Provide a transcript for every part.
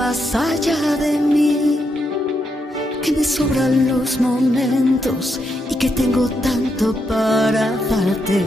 allá de mí, que me sobran los momentos y que tengo tanto para darte.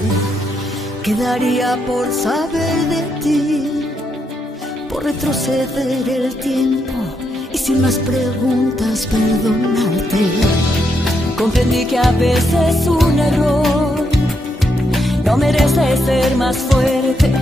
Quedaría por saber de ti, por retroceder el tiempo y sin más preguntas perdonarte. Comprendí que a veces un error no merece ser más fuerte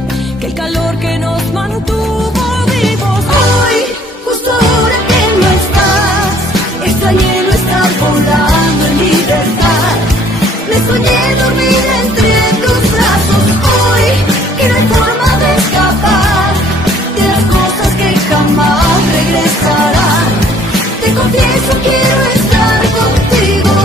extrañé no estar volando en libertad. Me soñé dormir entre tus brazos. Hoy, que no hay forma de escapar de las cosas que jamás regresarán. Te confieso, quiero estar contigo.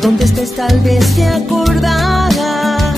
Donde estés tal vez te acordarás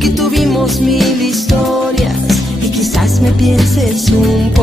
que tuvimos mil historias y quizás me pienses un quien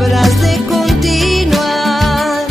habrás de continuar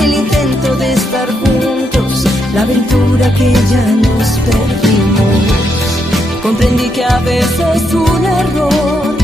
el intento de estar juntos, la aventura que ya nos perdimos. Comprendí que a veces un error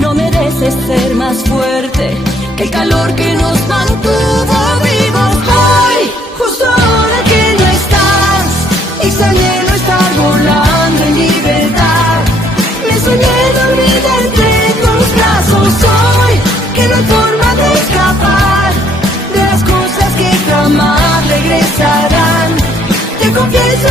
no merece ser más fuerte que el calor que nos mantuvo vivos. Hoy, justo ahora que no estás, extrañé no estar volando en libertad. Me soñé dormida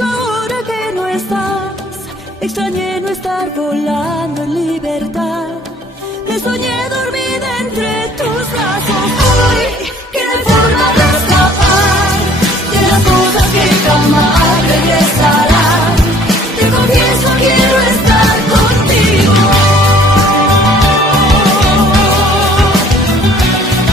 ahora que no estás, extrañé no estar volando en libertad. Me soñé dormir